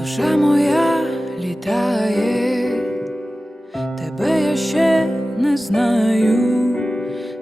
Душа моя літає, тебе я ще не знаю,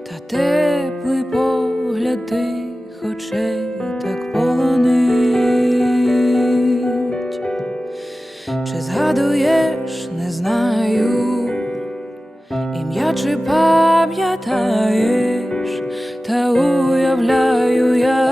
та теплий погляд тих очей так полонить. Чи згадуєш, не знаю, ім'я чи пам'ятаєш, та уявляю я,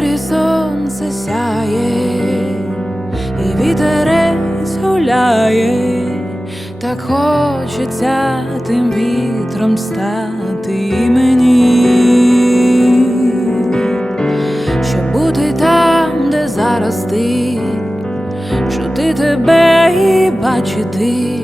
Дворі сонце сяє, і вітерець гуляє, так хочеться тим вітром стати і мені, щоб бути там, де зараз ти, чути тебе і бачити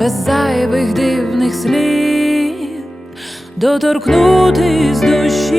без зайвих дивних слів, доторкнутись душі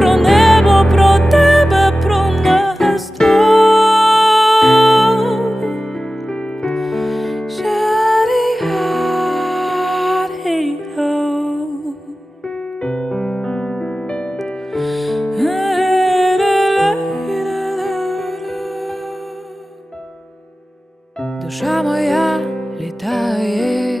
Моя літає,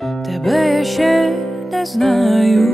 тебе я ще не знаю,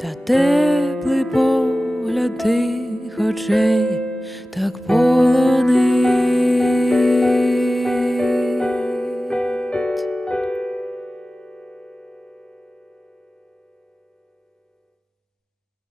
та теплий погляд тих очей так по